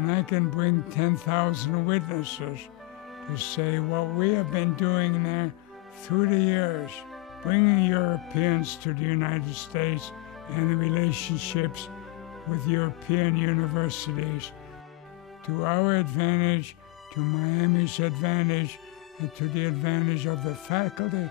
And I can bring 10,000 witnesses to say what we have been doing there through the years, bringing Europeans to the United States and the relationships with European universities to our advantage, to Miami's advantage, and to the advantage of the faculty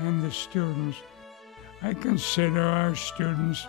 and the students. I consider our students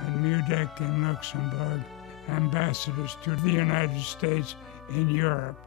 at MUDEC in Luxembourg ambassadors to the United States in Europe.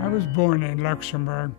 I was born in Luxembourg,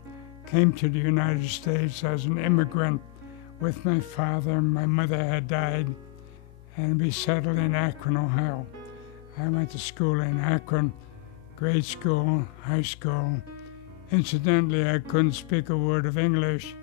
came to the United States as an immigrant with my father. My mother had died, and we settled in Akron, Ohio. I went to school in Akron, grade school, high school. Incidentally, I couldn't speak a word of English,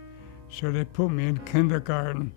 so they put me in kindergarten.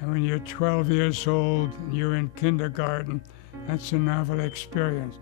And when you're 12 years old and you're in kindergarten, that's a novel experience.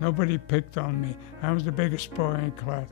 Nobody picked on me. I was the biggest boy in class.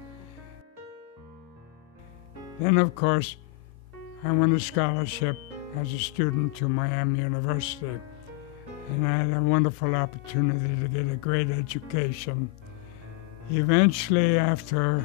Then, of course, I won a scholarship as a student to Miami University. And I had a wonderful opportunity to get a great education. Eventually, after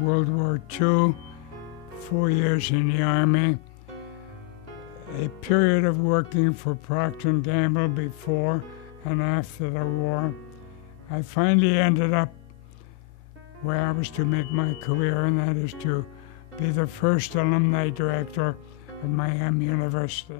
World War II, four years in the Army, a period of working for Procter & Gamble before and after the war, I finally ended up where I was to make my career, and that is to be the first alumni director of Miami University.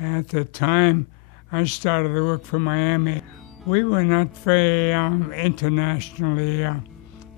At the time I started to work for Miami, we were not very um, internationally uh,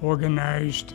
organized.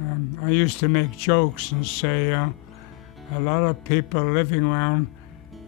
Um, I used to make jokes and say uh, a lot of people living around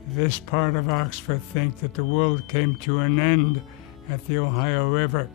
this part of Oxford think that the world came to an end at the Ohio River.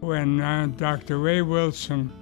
When uh, Dr. Ray Wilson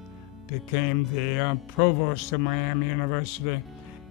became the uh, provost of Miami University,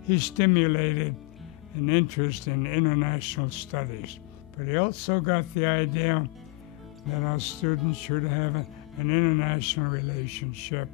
he stimulated an interest in international studies. But he also got the idea that our students should have an international relationship.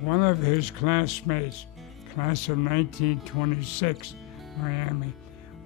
One of his classmates, class of 1926, Miami,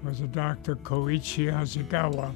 was a Dr. Koichi Hasegawa,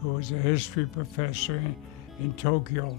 who was a history professor in, in Tokyo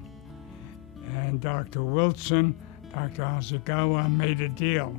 and Dr. Wilson, Dr. Hasegawa made a deal.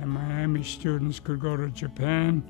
And Miami students could go to Japan,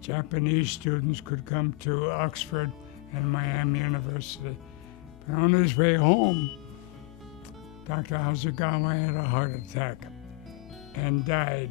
Japanese students could come to Oxford and Miami University. But on his way home, Dr. Hasegawa had a heart attack and died,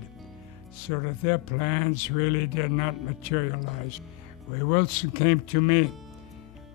so that their plans really did not materialize. Ray Wilson came to me.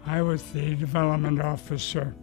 I was the development officer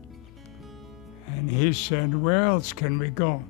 and he said, Where else can we go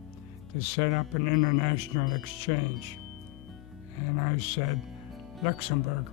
to set up an international exchange? And I said, Luxembourg.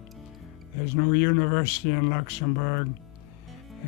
There's no university in Luxembourg,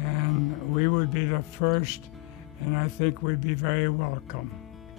and we would be the first, and I think we'd be very welcome.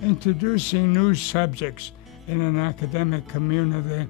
Introducing new subjects in an academic community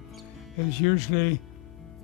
is usually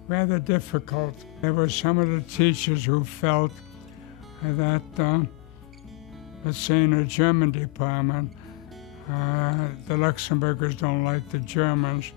rather difficult. There were some of the teachers who felt that uh, let's say in a German department, uh, the Luxembourgers don't like the Germans.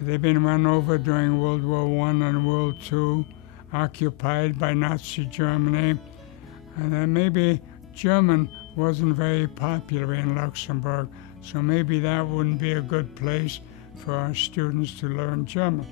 They've been run over during World War One and World Two, occupied by Nazi Germany, and then maybe German wasn't very popular in Luxembourg, so maybe that wouldn't be a good place for our students to learn German.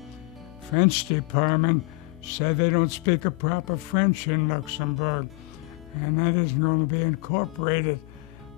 French department said they don't speak a proper French in Luxembourg and that isn't going to be incorporated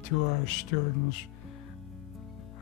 to our students.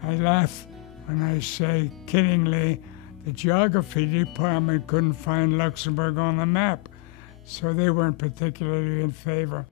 I laugh when I say kiddingly the geography department couldn't find Luxembourg on the map, so they weren't particularly in favor.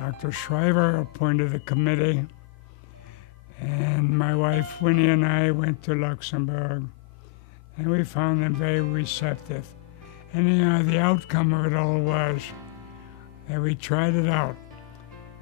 Dr. Shriver appointed a committee, and my wife Winnie and I went to Luxembourg, and we found them very receptive. Anyhow, the outcome of it all was that we tried it out.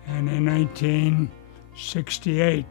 And in 1968,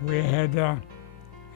we had, uh,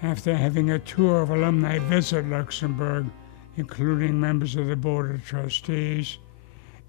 after having a tour of alumni visit Luxembourg, including members of the Board of Trustees,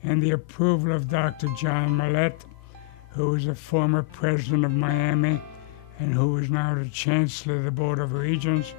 and the approval of Dr. John Millett, who was a former president of Miami and who is now the Chancellor of the Board of Regents,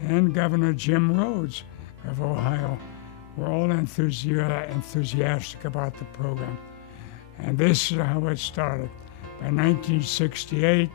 and Governor Jim Rhodes of Ohio were all enthusi- enthusiastic about the program. And this is how it started. By 1968,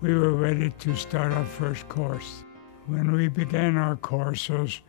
we were ready to start our first course. When we began our courses,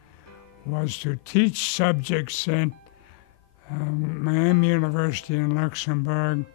was to teach subjects in um, Miami University in Luxembourg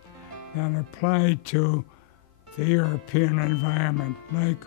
that applied to the European environment, like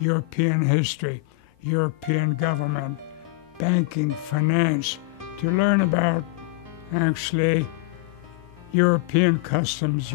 European history, European government, banking, finance, to learn about actually European customs,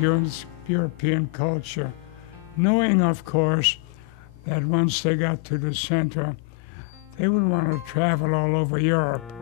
European culture, knowing, of course, that once they got to the center, they would want to travel all over Europe.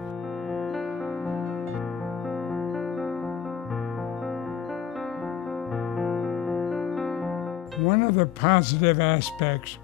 One of the positive aspects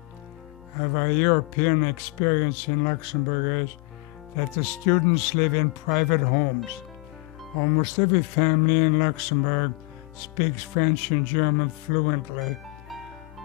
of our European experience in Luxembourg is that the students live in private homes. Almost every family in Luxembourg speaks French and German fluently.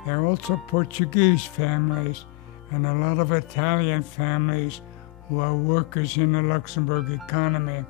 There are also Portuguese families and a lot of Italian families who are workers in the Luxembourg economy.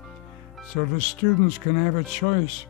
So the students can have a choice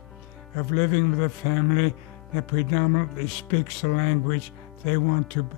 of living with a family that predominantly speaks the language they want to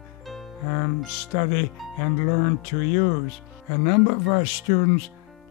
um, study and learn to use. A number of our students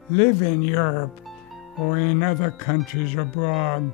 live in Europe or in other countries abroad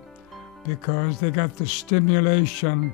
because they got the stimulation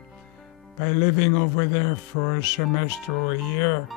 by living over there for a semester or a year,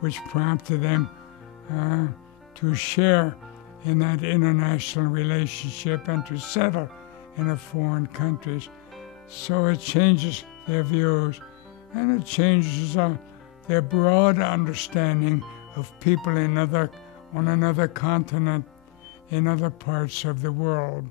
which prompted them uh, to share in that international relationship and to settle in a foreign countries. So it changes their views and it changes uh, their broad understanding of people in other, on another continent, in other parts of the world.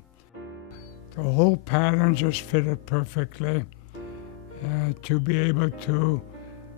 The whole pattern just fitted perfectly uh, to be able to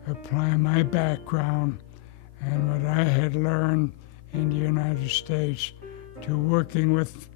apply my background and what I had learned in the United States to working with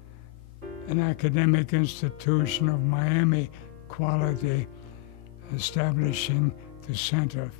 an academic institution of Miami quality, establishing the center.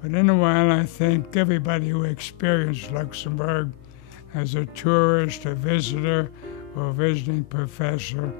But in a while, I think everybody who experienced Luxembourg as a tourist, a visitor, or a visiting professor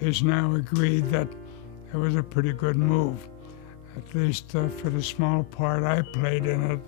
is now agreed that it was a pretty good move, at least uh, for the small part I played in it.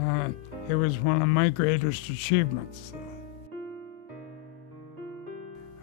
Uh, it was one of my greatest achievements.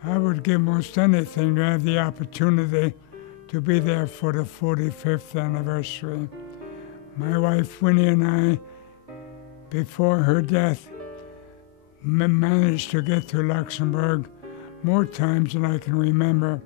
I would give most anything to have the opportunity to be there for the 45th anniversary. My wife Winnie and I, before her death, managed to get to Luxembourg more times than I can remember,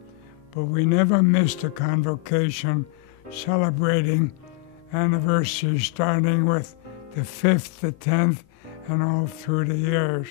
but we never missed a convocation celebrating anniversaries starting with the 5th, the 10th, and all through the years.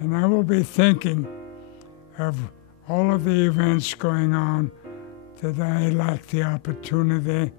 And I will be thinking of all of the events going on that I lacked the opportunity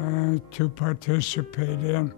uh, to participate in.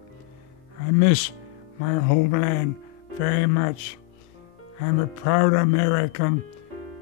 I miss my homeland very much. I'm a proud American,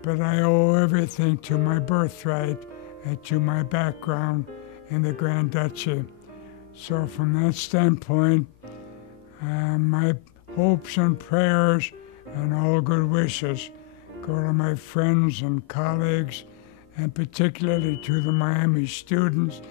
but I owe everything to my birthright and to my background in the Grand Duchy. So, from that standpoint, uh, my hopes and prayers and all good wishes go of my friends and colleagues, and particularly to the Miami students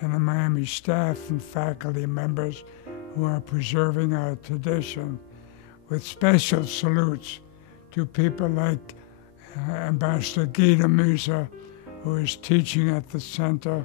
and the Miami staff and faculty members who are preserving our tradition, with special salutes to people like uh, Ambassador Gita Musa, who is teaching at the center,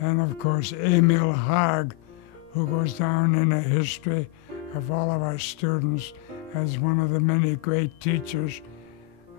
and of course Emil Haag, who goes down in the history of all of our students as one of the many great teachers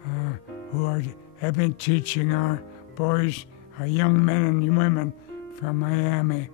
uh, who are, have been teaching our boys, our young men and women from Miami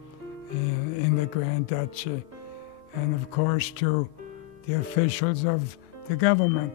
in, in the Grand Duchy, and of course to the officials of the government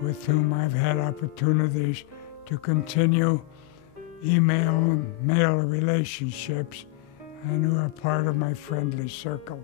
with whom I've had opportunities to continue email and mail relationships and who are part of my friendly circle.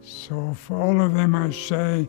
So for all of them I say,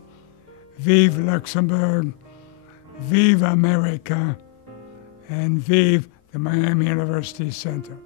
Vive Luxembourg, Vive America, and Vive the Miami University Center.